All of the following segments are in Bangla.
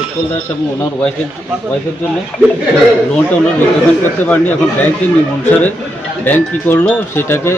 উৎপল দাস এবং ওনার ওয়াইফের ওয়াইফের জন্য লোনটা ওনারা রিপ্রেজেন্ট করতে পারেনি এখন ব্যাংকের নিয়ম অনুসারে ব্যাংক কী করল সেটাকে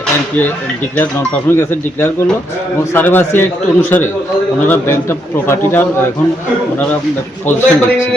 declare non performing asset declare করল। এবং সাড়ে মাসি অ্যাক্ট অনুসারে ওনারা ব্যাংকটা প্রপার্টিটা এখন ওনারা পজিশন দিচ্ছে।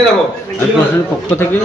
পক্ষ থেকে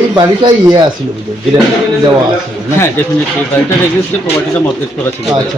এই বাড়িটাই ইয়ে গিরে দেওয়া আছে। হ্যাঁ ডেফিনেটলি বাড়িটা রেজিস্ট্রি প্রপার্টিটা মর্গেজ করা ছিল। আচ্ছা।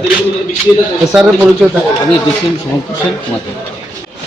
স্যারের পরিচয় থাকে আমি ডিসিএম শুভঙ্কর সেন মাঝে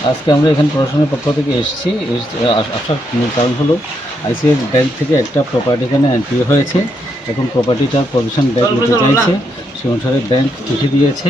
আজকে আমরা এখানে প্রশাসনের পক্ষ থেকে এসেছি। এস- আস- আসার মূল কারণ হলো আইসিআই ব্যাংক থেকে একটা প্রপার্টি এখানে এন্ট্রি হয়েছে। এখন প্রপার্টিটার পজিশন ব্যাংক নিতে চাইছে। সে অনুসারে ব্যাংক চিঠি দিয়েছে।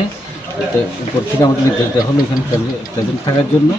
উপর থেকে আমাদের নির্দেশ দেওয়া হলো এখানে প্রেজেন্ট থাকার জন্য।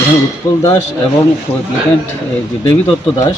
এখানে উৎপল দাস এবং অ্যাপ্লিক্যান্ট যে দেবী দত্ত দাস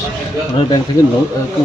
ওনার ব্যাংক থেকে লো- আহ, কি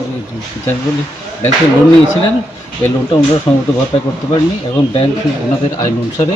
ব্যাংক থেকে লোন নিয়েছিলেন। এই লোনটা ওনারা সম্ভবত ভরপাই করতে পারেনি এবং ব্যাংক ওনাদের আইন অনুসারে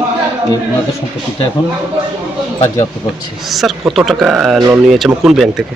ওনাদের সম্পত্তিটা এখন বাজেয়াপ্ত করছে। স্যার কত টাকা লোন নিয়েছে কোন ব্যাংক থেকে?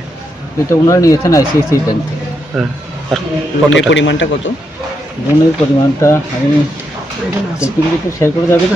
এটা ওনারা নিয়েছেন আইসিআইসিআই ব্যাংক থেকে। হ্যাঁ আর লোনের পরিমাণটা কত? লোনের পরিমাণটা আমি শেয়ার করে যাবে তো?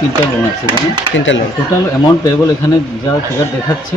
তিনটা লোন আছে এখানে তিনটা লোন টোটাল অ্যামাউন্ট পেয়েবল এখানে যা ফিগার দেখাচ্ছে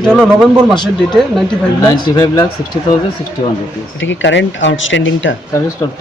এটা হলো নভেম্বর মাসের ডেটে ninety five ninety five lakh sixty thousand sixty one rupees এটা কি কারেন্ট আউটস্ট্যান্ডিংটা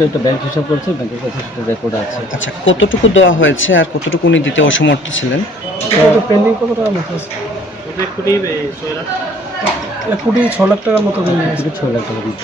একটা ব্যাংক হিসাব করছে ব্যাংকের কাছে সেটা রেকর্ড আছে। আচ্ছা কতটুকু দেওয়া হয়েছে আর কতটুকু উনি দিতে অসমর্থ ছিলেন? পেন্ডিং কত আছে? এক কোটি ছ লাখ টাকার মতো ছয় লাখ টাকা মতো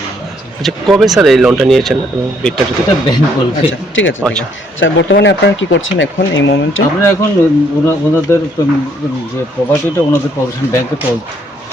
আচ্ছা কবে স্যার এই লোনটা নিয়েছেন এবং ডেটটা যদি ব্যাংক বলবে। আচ্ছা ঠিক আছে আচ্ছা। স্যার বর্তমানে আপনারা কি করছেন এখন এই মোমেন্টে আমরা এখন ওনা- ওনাদের যে প্রপার্টিটা ওনাদের পজিশন ব্যাংকের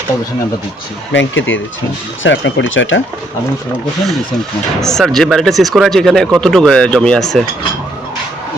পজিশনে আমরা দিচ্ছি। ব্যাংকে দিয়ে দিচ্ছেন। স্যার আপনার পরিচয়টা? আমি রিসেন্ট স্যার যে বাড়িটা শেষ করা আছে এখানে কতটুকু জমি আছে?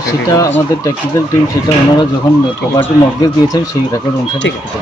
সেটা আমাদের টেকনিক্যাল টিম সেটা ওনারা যখন প্রপার্টি মর্গেজ দিয়েছেন সেই রেকর্ড অনুসারে ঠিক আছে।